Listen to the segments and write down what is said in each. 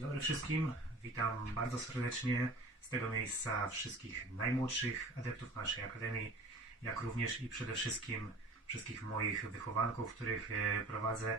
Dzień dobry wszystkim. Witam bardzo serdecznie z tego miejsca wszystkich najmłodszych adeptów naszej Akademii, jak również i przede wszystkim wszystkich moich wychowanków, których e, prowadzę.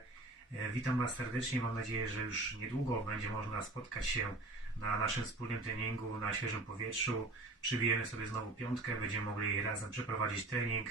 E, Witam Was serdecznie. Mam nadzieję, że już niedługo będzie można spotkać się na naszym wspólnym treningu na świeżym powietrzu. Przybijemy sobie znowu piątkę, będziemy mogli razem przeprowadzić trening,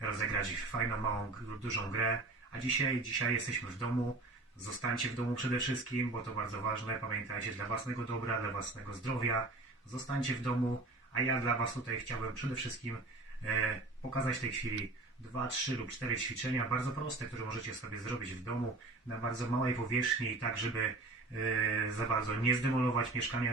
rozegrać fajną, małą, dużą grę. A dzisiaj, dzisiaj jesteśmy w domu. Zostańcie w domu przede wszystkim, bo to bardzo ważne. Pamiętajcie, dla własnego dobra, dla własnego zdrowia. Zostańcie w domu, a ja dla Was tutaj chciałbym przede wszystkim e, pokazać w tej chwili dwa, trzy lub cztery ćwiczenia bardzo proste, które możecie sobie zrobić w domu na bardzo małej powierzchni, tak żeby e, za bardzo nie zdemolować mieszkania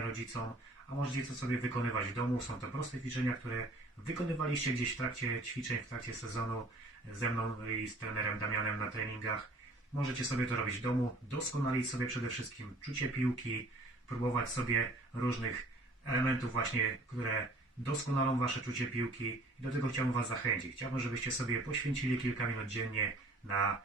rodzicom, a możecie to sobie wykonywać w domu. Są to proste ćwiczenia, które wykonywaliście gdzieś w trakcie ćwiczeń, w trakcie sezonu ze mną i z trenerem Damianem na treningach. Możecie sobie to robić w domu, doskonalić sobie przede wszystkim czucie piłki, próbować sobie różnych elementów właśnie, które doskonalą Wasze czucie piłki i do tego chciałbym Was zachęcić. Chciałbym, żebyście sobie poświęcili kilka minut dziennie na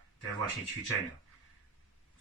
te właśnie ćwiczenia.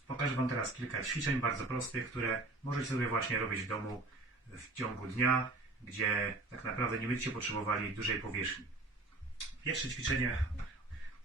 Pokażę Wam teraz kilka ćwiczeń bardzo prostych, które możecie sobie właśnie robić w domu w ciągu dnia, gdzie tak naprawdę nie będziecie potrzebowali dużej powierzchni. Pierwsze ćwiczenie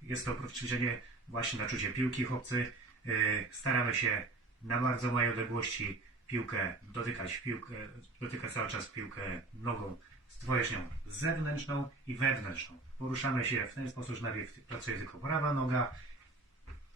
jest to ćwiczenie właśnie na czucie piłki, chłopcy. Yy, Staramy się na bardzo małej odległości piłkę dotykać, piłkę, dotykać cały czas piłkę nogą powierzchnią zewnętrzną i wewnętrzną. Poruszamy się w ten sposób, że najpierw pracuje tylko prawa noga,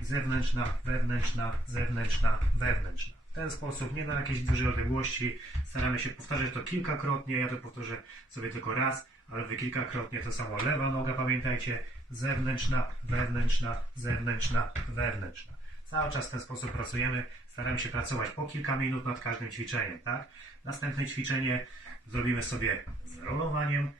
zewnętrzna, wewnętrzna, zewnętrzna, wewnętrzna. W ten sposób, nie na jakiejś dużej odległości. Staramy się powtarzać to kilkakrotnie. Ja to powtórzę sobie tylko raz, wy kilkakrotnie to samo. Lewa noga, pamiętajcie, zewnętrzna, wewnętrzna, zewnętrzna, wewnętrzna. Cały czas w ten sposób pracujemy. Staramy się pracować po kilka minut nad każdym ćwiczeniem, tak? Następne ćwiczenie zrobimy sobie z rolowaniem.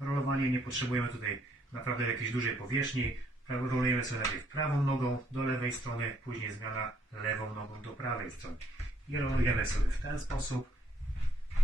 Rolowanie nie potrzebujemy tutaj naprawdę jakiejś dużej powierzchni. Rolujemy sobie najpierw prawą nogą do lewej strony, później zmiana lewą nogą do prawej strony. I rolujemy sobie w ten sposób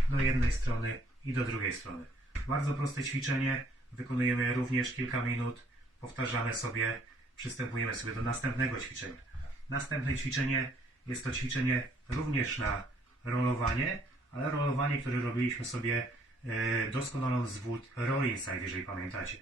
do jednej strony i do drugiej strony. Bardzo proste ćwiczenie. Wykonujemy je również kilka minut. Powtarzamy sobie. Przystępujemy sobie do następnego ćwiczenia. Następne ćwiczenie jest to ćwiczenie również na rolowanie, ale rolowanie, które robiliśmy sobie e, doskonaląc zwód roll inside, jeżeli pamiętacie.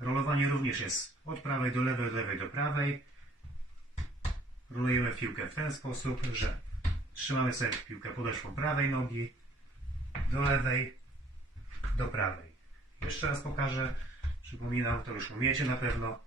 Rolowanie również jest od prawej do lewej, od lewej do prawej. Rolujemy piłkę w ten sposób, że trzymamy sobie piłkę podeszwą prawej nogi do lewej, do prawej. Jeszcze raz pokażę. Przypominam, to już umiecie na pewno.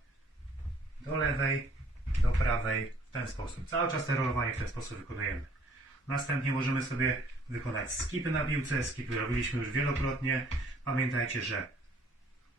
Do lewej, do prawej, w ten sposób. Cały czas te rolowanie w ten sposób wykonujemy. Następnie możemy sobie wykonać skipy na piłce. Skipy robiliśmy już wielokrotnie. Pamiętajcie, że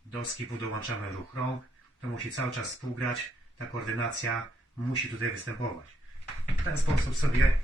do skipu dołączamy ruch rąk. To musi cały czas współgrać. Ta koordynacja musi tutaj występować. W ten sposób sobie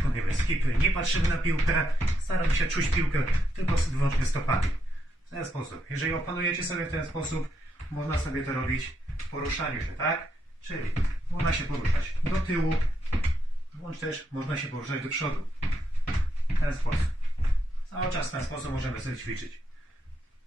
wykonujemy skipy. Nie patrzymy na piłkę. Staramy się czuć piłkę tylko wyłącznie stopami. W ten sposób. Jeżeli opanujecie sobie w ten sposób, można sobie to robić w poruszaniu się, tak? Czyli można się poruszać do tyłu, bądź też można się poruszać do przodu. W ten sposób. Cały czas w ten sposób możemy sobie ćwiczyć.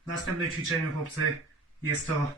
Następne ćwiczenie, chłopcy, jest to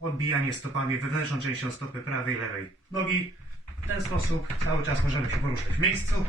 odbijanie stopami wewnętrzną częścią stopy prawej i lewej nogi. W ten sposób cały czas możemy się poruszać w miejscu,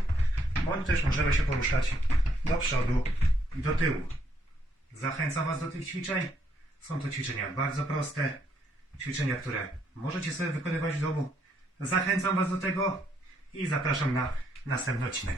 bądź też możemy się poruszać do przodu i do tyłu. Zachęcam Was do tych ćwiczeń. Są to ćwiczenia bardzo proste, ćwiczenia, które możecie sobie wykonywać w domu. Zachęcam Was do tego i zapraszam na następny odcinek.